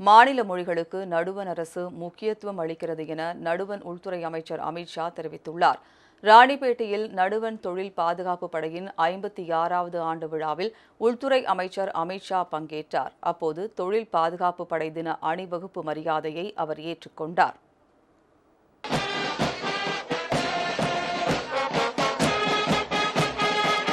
மாநில மொழிகளுக்கு நடுவண் அரசு முக்கியத்துவம் அளிக்கிறது என நடுவண் உள்துறை அமைச்சர் அமித்ஷா தெரிவித்துள்ளார். ராணிப்பேட்டையில் நடுவண் தொழில் பாதுகாப்பு படையின் ஐம்பத்தி ஆறாவது ஆண்டு விழாவில் உள்துறை அமைச்சர் அமித்ஷா பங்கேற்றார். அப்போது தொழில் பாதுகாப்பு படை தின அணிவகுப்பு மரியாதையை அவர் ஏற்றுக்கொண்டார்.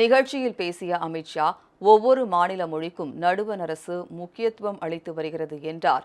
நிகழ்ச்சியில் பேசிய அமித்ஷா ஒவ்வொரு மாநில மொழிக்கும் நடுவண் அரசு முக்கியத்துவம் அளித்து வருகிறது என்றார்.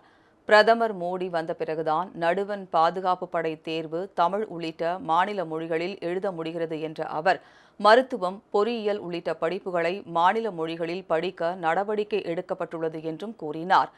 பிரதமர் மோடி வந்த பிறகுதான் நடுவண் பாதுகாப்பு படை தேர்வு தமிழ் உள்ளிட்ட மாநில மொழிகளில் எழுத முடிகிறது என்ற அவர் மருத்துவம் பொறியியல் உள்ளிட்ட படிப்புகளை மாநில மொழிகளில் படிக்க நடவடிக்கை எடுக்கப்பட்டுள்ளது என்றும் கூறினார்.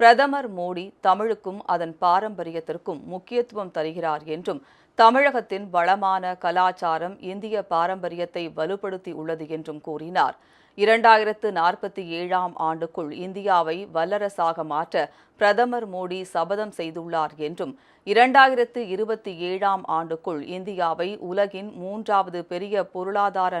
பிரதமர் மோடி தமிழுக்கும் அதன் பாரம்பரியத்திற்கும் முக்கியத்துவம் தருகிறார் என்றும் தமிழகத்தின் வளமான கலாச்சாரம் இந்திய பாரம்பரியத்தை வலுப்படுத்தி உள்ளது என்றும் கூறினார். இரண்டாயிரத்து நாற்பத்தி ஏழாம் ஆண்டுக்குள் இந்தியாவை வல்லரசாக மாற்ற பிரதமர் மோடி சபதம் செய்துள்ளார் என்றும் இரண்டாயிரத்து இருபத்தி ஏழாம் ஆண்டுக்குள் இந்தியாவை உலகின் மூன்றாவது பெரிய பொருளாதார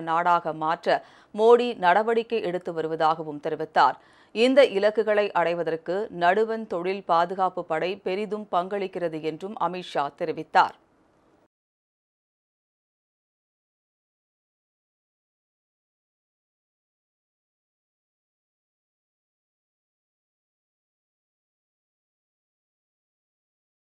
நாடாக மாற்ற மோடி நடவடிக்கை எடுத்து வருவதாகவும் தெரிவித்தார். இந்த இலக்குகளை அடைவதற்கு நடுவண் தொழில் பாதுகாப்பு படை பெரிதும் பங்களிக்கிறது என்றும் அமித்ஷா தெரிவித்தார்.